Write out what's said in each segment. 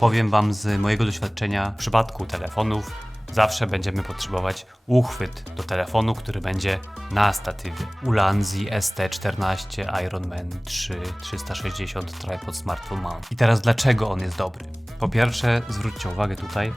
Powiem Wam z mojego doświadczenia, w przypadku telefonów zawsze będziemy potrzebować uchwyt do telefonu, który będzie na statywie. Ulanzi ST14 Ironman 3 360 Tripod Smartphone Mount. I teraz dlaczego on jest dobry? Po pierwsze, zwróćcie uwagę tutaj,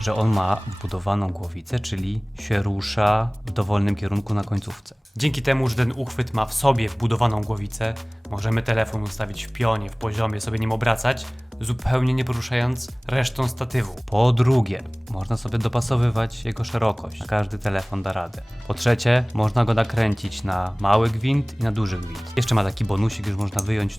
że on ma wbudowaną głowicę, czyli się rusza w dowolnym kierunku na końcówce. Dzięki temu, że ten uchwyt ma w sobie wbudowaną głowicę, możemy telefon ustawić w pionie, w poziomie, sobie nim obracać, zupełnie nie poruszając resztą statywu. Po drugie, można sobie dopasowywać jego szerokość. Na każdy telefon da radę. Po trzecie, można go nakręcić na mały gwint i na duży gwint. Jeszcze ma taki bonusik, że można wyjąć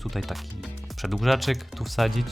tutaj taki przedłużaczyk, tu wsadzić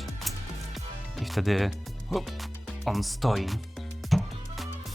i wtedy hop, on stoi.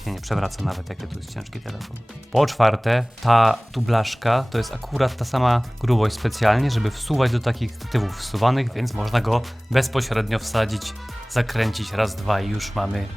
Się nie przewraca nawet, jak to jest ciężki telefon. Po czwarte, ta tu blaszka to jest akurat ta sama grubość specjalnie, żeby wsuwać do takich statywów wsuwanych, więc można go bezpośrednio wsadzić, zakręcić raz, dwa i już mamy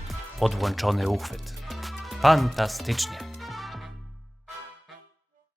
podłączony uchwyt. Fantastycznie.